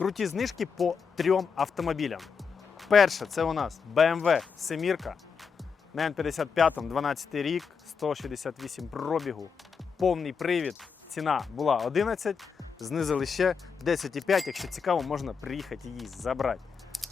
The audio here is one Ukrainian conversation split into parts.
Круті знижки по трьом автомобілям. Перше, це у нас BMW Семірка на N55, 12 рік, 168 пробігу, повний привід. Ціна була 11, знизили ще 10,5. Якщо цікаво, можна приїхати її забрати.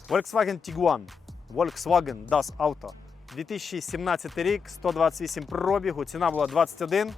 Volkswagen Tiguan, Volkswagen Das Auto. 2017 рік, 128 пробігу, ціна була 21.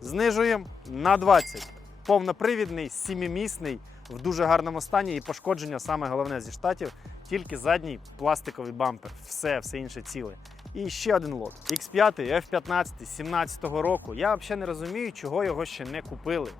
Знижуємо на 20. Повнопривідний, сімимісний, в дуже гарному стані і пошкодження саме головне зі штатів, тільки задній пластиковий бампер. Все, все інше ціле. І ще один лот. X5 F15 17-го року. Я взагалі не розумію, чого його ще не купили.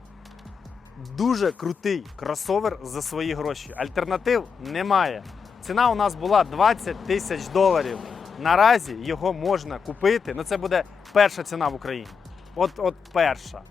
Дуже крутий кросовер за свої гроші. Альтернатив немає. Ціна у нас була 20 тисяч доларів. Наразі його можна купити. Ну це буде перша ціна в Україні. От, от перша.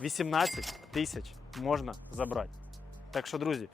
18 тисяч можна забрати. Так що, друзі,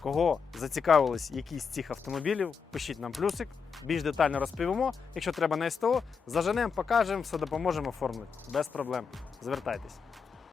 кого зацікавились якісь з цих автомобілів, пишіть нам плюсик, більш детально розповімо. Якщо треба на СТО, заженемо, покажемо, все допоможемо оформити. Без проблем. Звертайтесь.